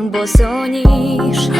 босоніж,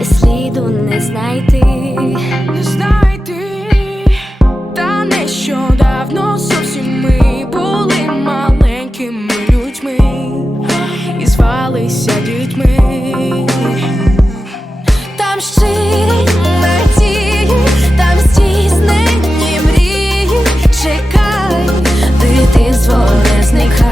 і сліду не знайти.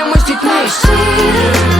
Завжди лишаємось дітьми.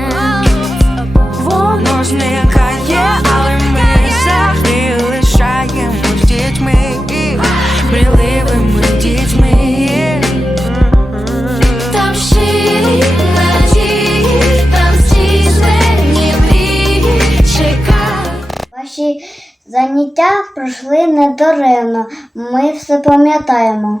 заняття пройшли недаремно. Ми все пам'ятаємо.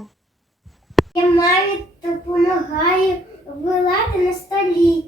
Я мамі допомагаю вилати на столі,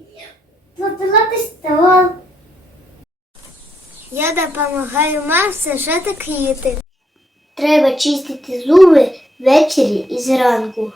подолати стол. Я допомагаю мамі сажати квіти. Треба чистити зуби ввечері і зранку.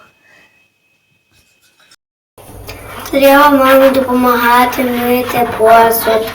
Треба мамі допомагати мити посуд.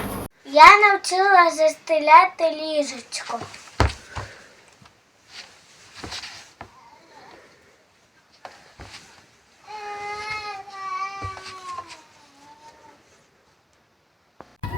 Я навчила застеляти ліжечко.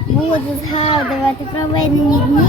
Буду згадувати проведені дні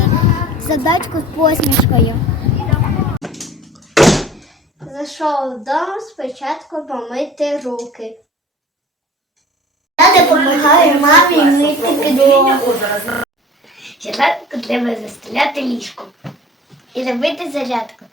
задачку з посмішкою. Зайшов вдома спочатку помити руки. Я допомагаю мамі мити підлогу. Зранку треба застеляти ліжко. і робити зарядку.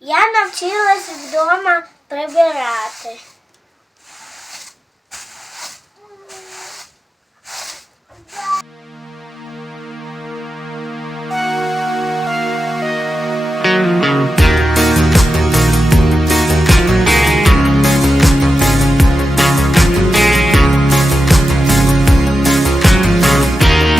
Я навчилась вдома прибирати.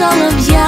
all of you.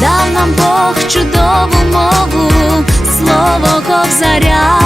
Дав нам Бог чудову мову, слово ковзаря,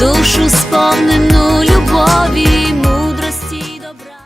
душу сповнену любові, мудрості й добра.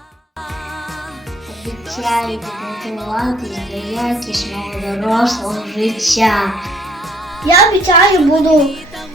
Обіцяю підготуватись до якісного дорослого життя. Я обіцяю, буду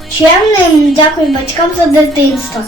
чемним, дякую батькам за дитинство.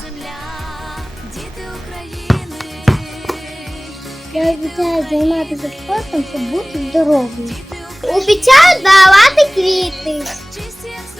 Я обіцяю займатися спортом, щоб бути здоровою. Обіцяю давати квіти.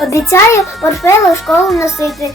Обіцяю портфель у школу носити,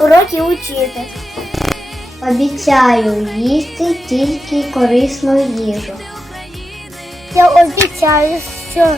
уроки учити. Обіцяю їсти тільки корисну їжу. Я обіцяю, що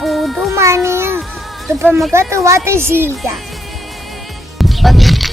буду мамі допомагати готувати зілля.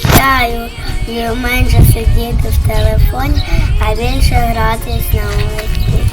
Обіцяю не менше сидіти в телефоні, а більше гратись на вулиці.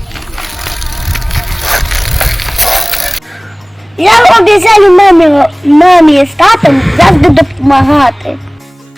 Я обіцяю мамі, мамі з татом завжди допомагати.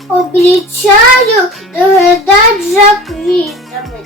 Обіцяю доглядати за квітами.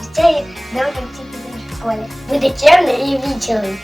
Обіцяю добре вчити в школі. Буде чемний і вічливий.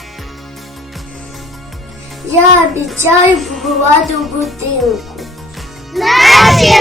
Я обіцяю побувати у будинку. Наші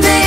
me